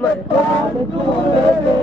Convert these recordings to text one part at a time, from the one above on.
আমার প্রাণ তুলে দে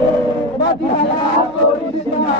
মদিনা করিস না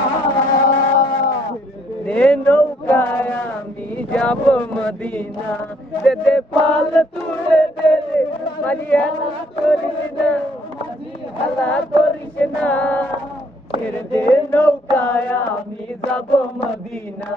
দে নৌকায় আমি যাব মদিনা দে দে পাল তুলে দে রে মাঝি হেলা করিস না হেলা করিস না ছেড়ে দে নৌকায় আমি যাব মদিনা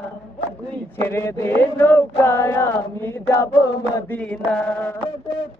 তুই ছেড়ে দে নৌকায় আমি যাব মদিনা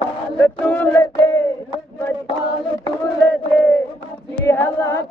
পাল তুলে দে মাঝি পাল তুলে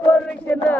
করিস না।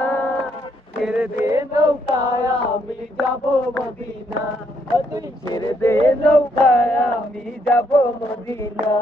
ছেড়ে দে নৌকায়, আমি যাব মদিনা। তুই ছেড়ে দে নৌকায়, আমি যাব মদিনা।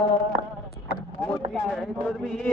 মদিনায়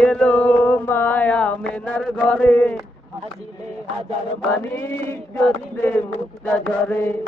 এলো মায়া মেনার ঘরে। হাজিলে হাজার মানিক জদিলে মুক্তা ঝরে।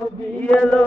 নবী এলো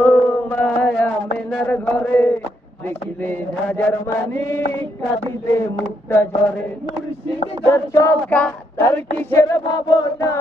মায়া মেনার ঘরে। দেখিলে হাজার মানিক কাঁদিলে মুক্তা ঝরে মুর্শিদ যার চকা তার কিসের ভাবনা?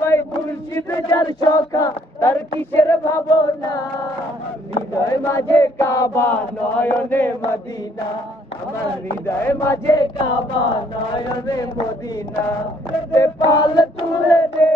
ভাই মুর্শিদ যার চকা তার কিসের ভাবনা? হৃদয় মাঝে কাবা নয়নে মদিনা। আমার হৃদয় মাঝে কাবা নয়নে মদিনা। পাল তুলে দে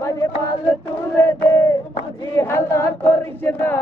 মাঝে পাল তুলে দে জি হালা করিস না।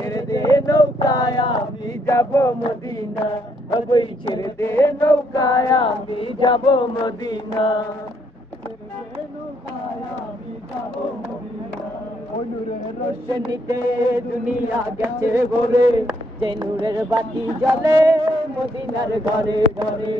ছেড়ে দে নৌকায় আমি যাব মদিনা ওই ছেড়ে দে নৌকায় আমি যাব মদিনা রোশনীতে দুনিয়া গেছে ভরে যে নূরের বাতি জ্বলে মদিনার ঘরে ঘরে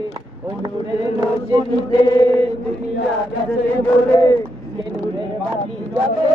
নূরের রোশনীতে দুনিয়া গেছে ভরে যে নূরের বাতি জ্বলে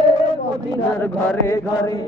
মদিনার ঘরে ঘরে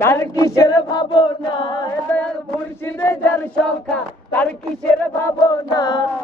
তার কিসের ভাবনা? দয়াল মুর্শিদে সংখ্যা, তার কিসের ভাবনা?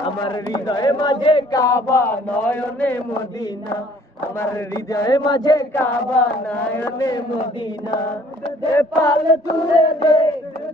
আমার হৃদয়ে মাঝে কাবা, নয়নে মদিনা। আমার হৃদয়ে মাঝে কাবা, নয়নে মদিনা। দে পাল তুলে দে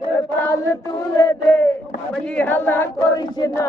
দে পাল তুলে দে। মাঝি হালা করিস না।